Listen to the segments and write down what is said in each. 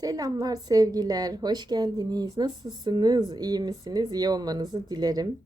Selamlar, sevgiler, hoş geldiniz. Nasılsınız? İyi misiniz? İyi olmanızı dilerim.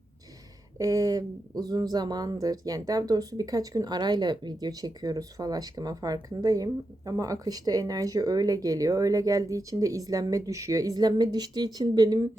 Ee, uzun zamandır, yani daha doğrusu birkaç gün arayla video çekiyoruz fal aşkıma farkındayım. Ama akışta enerji öyle geliyor. Öyle geldiği için de izlenme düşüyor. İzlenme düştüğü için benim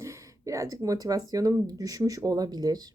birazcık motivasyonum düşmüş olabilir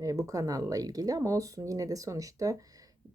e, bu kanalla ilgili. Ama olsun yine de sonuçta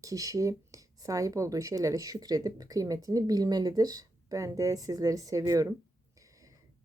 kişi sahip olduğu şeylere şükredip kıymetini bilmelidir. Ben de sizleri seviyorum.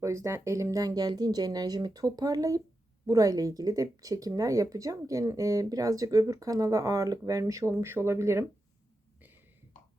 O yüzden elimden geldiğince enerjimi toparlayıp burayla ilgili de çekimler yapacağım. E, birazcık öbür kanala ağırlık vermiş olmuş olabilirim.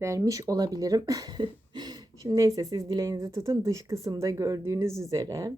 Vermiş olabilirim. Şimdi neyse siz dileğinizi tutun. Dış kısımda gördüğünüz üzere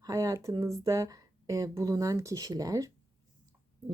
hayatınızda e, bulunan kişilerle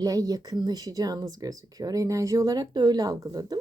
yakınlaşacağınız gözüküyor. Enerji olarak da öyle algıladım.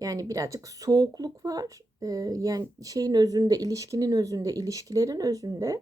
Yani birazcık soğukluk var. Ee, yani şeyin özünde, ilişkinin özünde, ilişkilerin özünde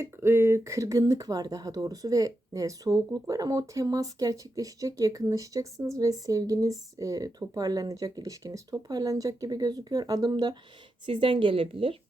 birazcık e, kırgınlık var daha doğrusu ve e, soğukluk var ama o temas gerçekleşecek, yakınlaşacaksınız ve sevginiz e, toparlanacak, ilişkiniz toparlanacak gibi gözüküyor. Adım da sizden gelebilir.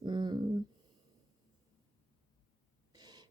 Hmm.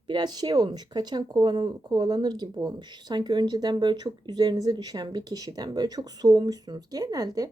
Biraz şey olmuş, kaçan kovalanır, kovalanır gibi olmuş. Sanki önceden böyle çok üzerinize düşen bir kişiden böyle çok soğumuşsunuz. Genelde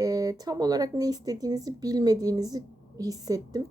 e, tam olarak ne istediğinizi bilmediğinizi hissettim.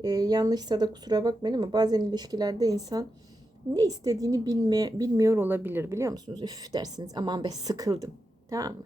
E, yanlışsa da kusura bakmayın ama bazen ilişkilerde insan ne istediğini bilme, bilmiyor olabilir biliyor musunuz? Üf dersiniz aman be sıkıldım. Tamam mı?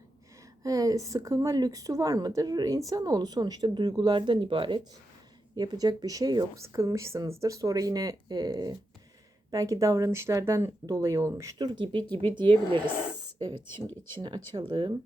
E, sıkılma lüksü var mıdır? İnsanoğlu sonuçta duygulardan ibaret. Yapacak bir şey yok. Sıkılmışsınızdır. Sonra yine e, belki davranışlardan dolayı olmuştur gibi gibi diyebiliriz. Evet şimdi içini açalım.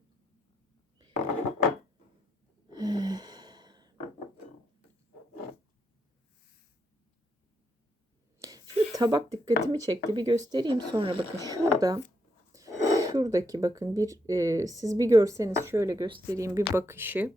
Şimdi tabak dikkatimi çekti. Bir göstereyim sonra bakın şurada şuradaki bakın bir e, siz bir görseniz şöyle göstereyim bir bakışı.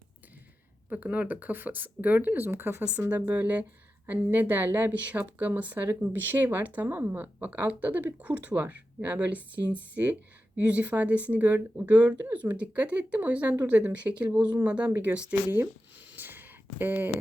Bakın orada kafası gördünüz mü kafasında böyle hani ne derler bir şapka mı sarık mı bir şey var tamam mı? Bak altta da bir kurt var. Yani böyle sinsi yüz ifadesini gör, gördünüz mü? Dikkat ettim. O yüzden dur dedim. Şekil bozulmadan bir göstereyim. Ee,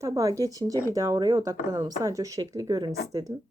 tabağa geçince bir daha oraya odaklanalım. Sadece o şekli görün istedim.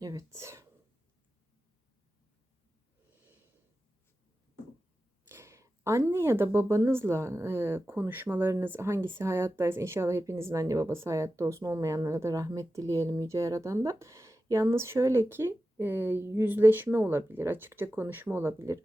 Evet. Anne ya da babanızla e, konuşmalarınız hangisi hayattaysa inşallah hepinizin anne babası hayatta olsun olmayanlara da rahmet dileyelim Yüce Yaradan'dan. Yalnız şöyle ki e, yüzleşme olabilir, açıkça konuşma olabilir.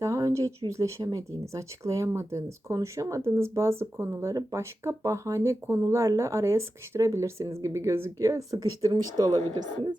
Daha önce hiç yüzleşemediğiniz, açıklayamadığınız, konuşamadığınız bazı konuları başka bahane konularla araya sıkıştırabilirsiniz gibi gözüküyor. Sıkıştırmış da olabilirsiniz.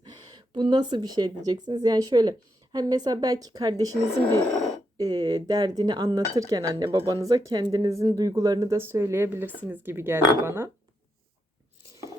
Bu nasıl bir şey diyeceksiniz? Yani şöyle, hem mesela belki kardeşinizin bir e, derdini anlatırken anne babanıza kendinizin duygularını da söyleyebilirsiniz gibi geldi bana.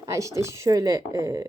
Ha işte şöyle e,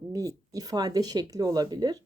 bir ifade şekli olabilir.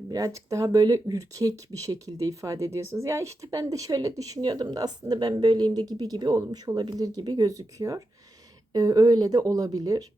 Birazcık daha böyle ürkek bir şekilde ifade ediyorsunuz. Ya işte ben de şöyle düşünüyordum da aslında ben böyleyim de gibi gibi olmuş olabilir gibi gözüküyor. Öyle de olabilir.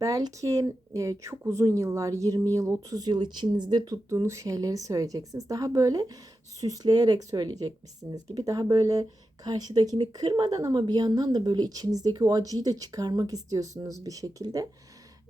Belki çok uzun yıllar, 20 yıl, 30 yıl içinizde tuttuğunuz şeyleri söyleyeceksiniz. Daha böyle süsleyerek söyleyecekmişsiniz gibi. Daha böyle karşıdakini kırmadan ama bir yandan da böyle içinizdeki o acıyı da çıkarmak istiyorsunuz bir şekilde.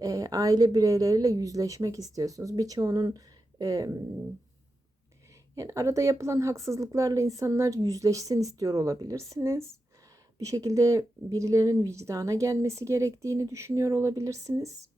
Ee, aile bireyleriyle yüzleşmek istiyorsunuz. Birçoğunun e, yani arada yapılan haksızlıklarla insanlar yüzleşsin istiyor olabilirsiniz bir şekilde birilerinin vicdana gelmesi gerektiğini düşünüyor olabilirsiniz.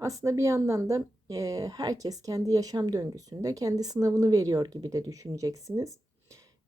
Aslında bir yandan da e, herkes kendi yaşam döngüsünde kendi sınavını veriyor gibi de düşüneceksiniz.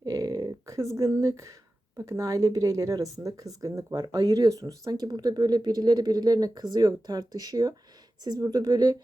E, kızgınlık, bakın aile bireyleri arasında kızgınlık var. Ayırıyorsunuz. Sanki burada böyle birileri birilerine kızıyor, tartışıyor. Siz burada böyle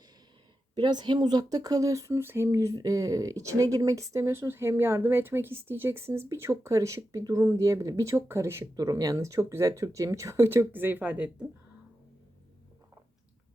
biraz hem uzakta kalıyorsunuz hem yüz, e, içine girmek istemiyorsunuz hem yardım etmek isteyeceksiniz. Birçok karışık bir durum diyebilir. Birçok karışık durum yalnız. Çok güzel Türkçemi çok çok güzel ifade ettim.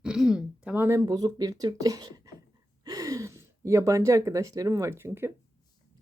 Tamamen bozuk bir Türkçe. Yabancı arkadaşlarım var çünkü.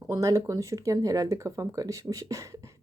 Onlarla konuşurken herhalde kafam karışmış.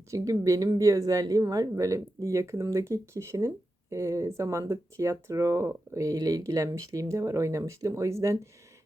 çünkü benim bir özelliğim var. Böyle yakınımdaki kişinin e, zamanda tiyatro ile ilgilenmişliğim de var, oynamışlığım. O yüzden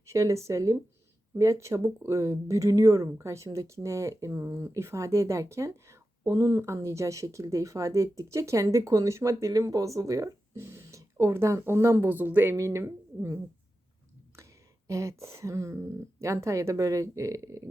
şöyle söyleyeyim. Biraz çabuk e, bürünüyorum karşımdakine e, ifade ederken onun anlayacağı şekilde ifade ettikçe kendi konuşma dilim bozuluyor. Oradan ondan bozuldu eminim. Evet, Antalya'da böyle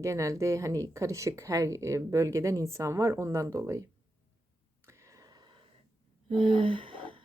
genelde hani karışık her bölgeden insan var ondan dolayı.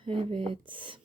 Evet.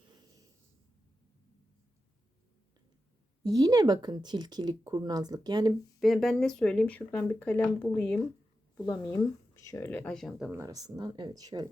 Yine bakın tilkilik, kurnazlık. Yani ben ne söyleyeyim? Şuradan bir kalem bulayım. Bulamayayım. Şöyle ajandamın arasından. Evet şöyle.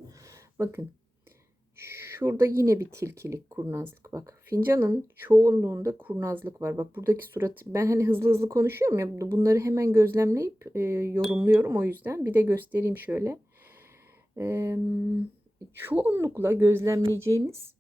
Bakın. Şurada yine bir tilkilik, kurnazlık bak. Fincanın çoğunluğunda kurnazlık var. Bak buradaki surat ben hani hızlı hızlı konuşuyorum ya bunları hemen gözlemleyip e, yorumluyorum o yüzden. Bir de göstereyim şöyle. E, çoğunlukla gözlemleyeceğiniz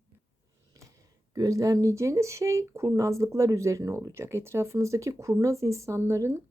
gözlemleyeceğiniz şey kurnazlıklar üzerine olacak. Etrafınızdaki kurnaz insanların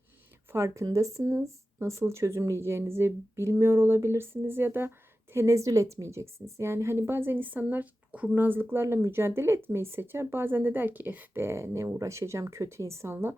farkındasınız. Nasıl çözümleyeceğinizi bilmiyor olabilirsiniz ya da tenezzül etmeyeceksiniz. Yani hani bazen insanlar kurnazlıklarla mücadele etmeyi seçer. Bazen de der ki ef be ne uğraşacağım kötü insanla.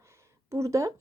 Burada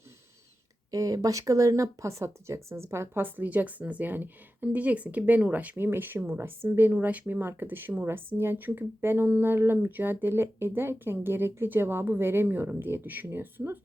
e, başkalarına pas atacaksınız, paslayacaksınız yani. Hani diyeceksin ki ben uğraşmayayım, eşim uğraşsın, ben uğraşmayayım, arkadaşım uğraşsın. Yani çünkü ben onlarla mücadele ederken gerekli cevabı veremiyorum diye düşünüyorsunuz.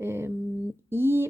İyi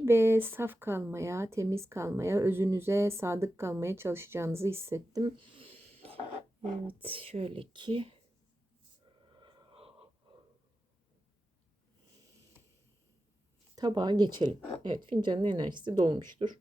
ve saf kalmaya, temiz kalmaya, özünüze sadık kalmaya çalışacağınızı hissettim. Evet, şöyle ki tabağa geçelim. Evet fincanın enerjisi dolmuştur.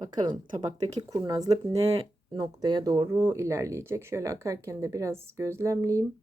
Bakalım tabaktaki kurnazlık ne noktaya doğru ilerleyecek. Şöyle akarken de biraz gözlemleyeyim.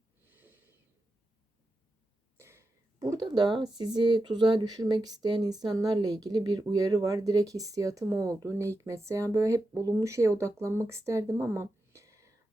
Burada da sizi tuzağa düşürmek isteyen insanlarla ilgili bir uyarı var. Direkt hissiyatım oldu. Ne hikmetse. Yani böyle hep olumlu şeye odaklanmak isterdim ama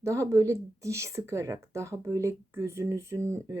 daha böyle diş sıkarak, daha böyle gözünüzün e,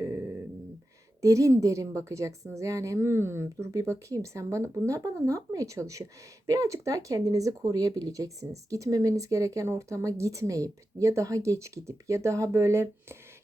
derin derin bakacaksınız. Yani hmm, dur bir bakayım sen bana bunlar bana ne yapmaya çalışıyor? Birazcık daha kendinizi koruyabileceksiniz. Gitmemeniz gereken ortama gitmeyip ya daha geç gidip ya daha böyle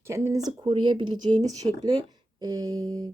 kendinizi koruyabileceğiniz şekle e,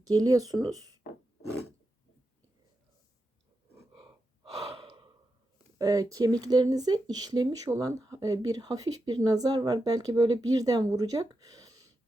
geliyorsunuz. E, kemiklerinize işlemiş olan e, bir hafif bir nazar var. Belki böyle birden vuracak.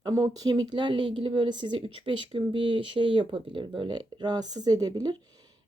Ama o kemiklerle ilgili böyle sizi 3-5 gün bir şey yapabilir. Böyle rahatsız edebilir.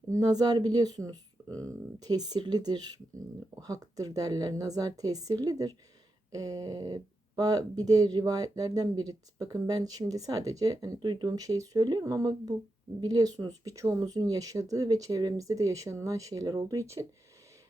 Nazar biliyorsunuz tesirlidir. Haktır derler. Nazar tesirlidir. Ee, bir de rivayetlerden biri. Bakın ben şimdi sadece hani duyduğum şeyi söylüyorum ama bu biliyorsunuz birçoğumuzun yaşadığı ve çevremizde de yaşanılan şeyler olduğu için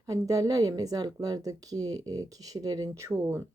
hani derler ya mezarlıklardaki kişilerin çoğu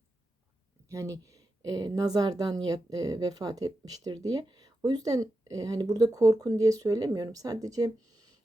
hani e, nazardan ya, e, vefat etmiştir diye. O yüzden e, hani burada korkun diye söylemiyorum. Sadece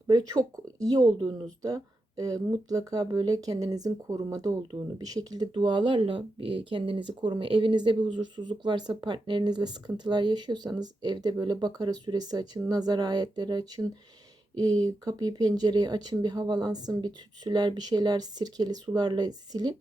böyle çok iyi olduğunuzda e, mutlaka böyle kendinizin korumada olduğunu bir şekilde dualarla e, kendinizi korumaya evinizde bir huzursuzluk varsa partnerinizle sıkıntılar yaşıyorsanız evde böyle bakara süresi açın nazar ayetleri açın e, kapıyı pencereyi açın bir havalansın bir tütsüler bir şeyler sirkeli sularla silin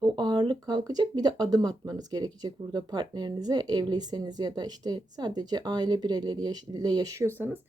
o ağırlık kalkacak. Bir de adım atmanız gerekecek burada partnerinize. Evliyseniz ya da işte sadece aile bireyleriyle yaşıyorsanız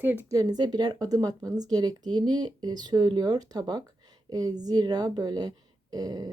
sevdiklerinize birer adım atmanız gerektiğini e, söylüyor tabak. E, zira böyle e,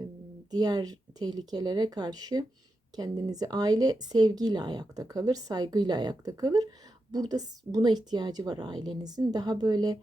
diğer tehlikelere karşı kendinizi aile sevgiyle ayakta kalır, saygıyla ayakta kalır. Burada buna ihtiyacı var ailenizin. Daha böyle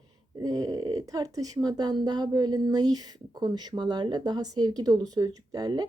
tartışmadan daha böyle naif konuşmalarla daha sevgi dolu sözcüklerle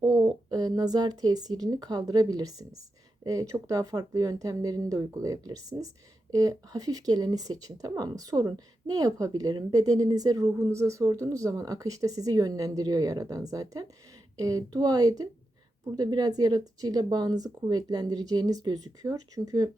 o nazar tesirini kaldırabilirsiniz. Çok daha farklı yöntemlerini de uygulayabilirsiniz. E, hafif geleni seçin tamam mı? Sorun ne yapabilirim? Bedeninize, ruhunuza sorduğunuz zaman akışta sizi yönlendiriyor yaradan zaten. E, dua edin. Burada biraz yaratıcıyla bağınızı kuvvetlendireceğiniz gözüküyor. Çünkü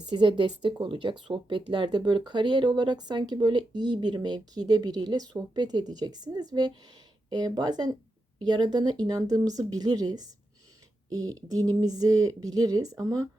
size destek olacak sohbetlerde böyle kariyer olarak sanki böyle iyi bir mevkide biriyle sohbet edeceksiniz ve bazen yaradana inandığımızı biliriz dinimizi biliriz ama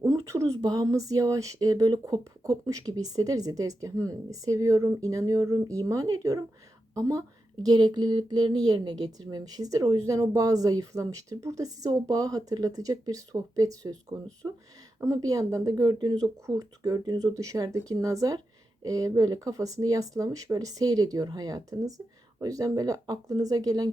unuturuz bağımız yavaş böyle kop, kopmuş gibi hissederiz ya deriz ki seviyorum inanıyorum iman ediyorum ama gerekliliklerini yerine getirmemişizdir. O yüzden o bağ zayıflamıştır. Burada size o bağı hatırlatacak bir sohbet söz konusu. Ama bir yandan da gördüğünüz o kurt, gördüğünüz o dışarıdaki nazar e, böyle kafasını yaslamış böyle seyrediyor hayatınızı. O yüzden böyle aklınıza gelen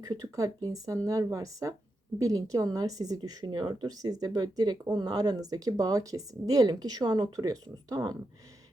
kötü kalpli insanlar varsa bilin ki onlar sizi düşünüyordur. Siz de böyle direkt onunla aranızdaki bağı kesin. Diyelim ki şu an oturuyorsunuz tamam mı?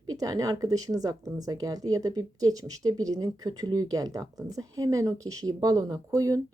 Bir tane arkadaşınız aklınıza geldi ya da bir geçmişte birinin kötülüğü geldi aklınıza. Hemen o kişiyi balona koyun.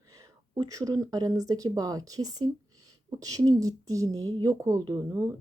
Uçurun aranızdaki bağı kesin. O kişinin gittiğini, yok olduğunu,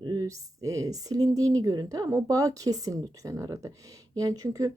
e, silindiğini görün tamam? O bağı kesin lütfen arada. Yani çünkü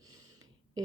e,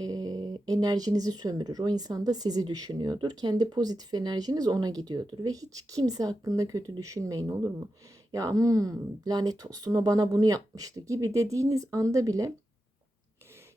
enerjinizi sömürür. O insan da sizi düşünüyordur. Kendi pozitif enerjiniz ona gidiyordur. Ve hiç kimse hakkında kötü düşünmeyin olur mu? Ya hmm, lanet olsun o bana bunu yapmıştı gibi dediğiniz anda bile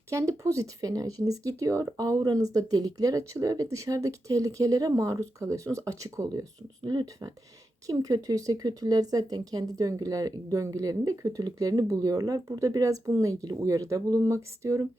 kendi pozitif enerjiniz gidiyor. Auranızda delikler açılıyor ve dışarıdaki tehlikelere maruz kalıyorsunuz. Açık oluyorsunuz. Lütfen. Kim kötüyse kötüler zaten kendi döngüler, döngülerinde kötülüklerini buluyorlar. Burada biraz bununla ilgili uyarıda bulunmak istiyorum.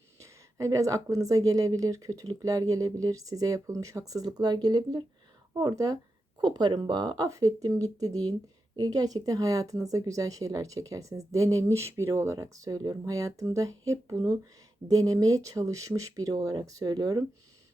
Hani biraz aklınıza gelebilir, kötülükler gelebilir, size yapılmış haksızlıklar gelebilir. Orada koparın bağı, affettim gitti deyin. E, gerçekten hayatınıza güzel şeyler çekersiniz. Denemiş biri olarak söylüyorum. Hayatımda hep bunu denemeye çalışmış biri olarak söylüyorum.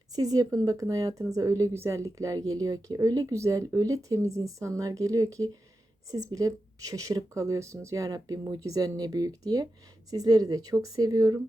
Siz yapın bakın hayatınıza öyle güzellikler geliyor ki, öyle güzel, öyle temiz insanlar geliyor ki siz bile şaşırıp kalıyorsunuz. Ya Rabbi mucizen ne büyük diye. Sizleri de çok seviyorum.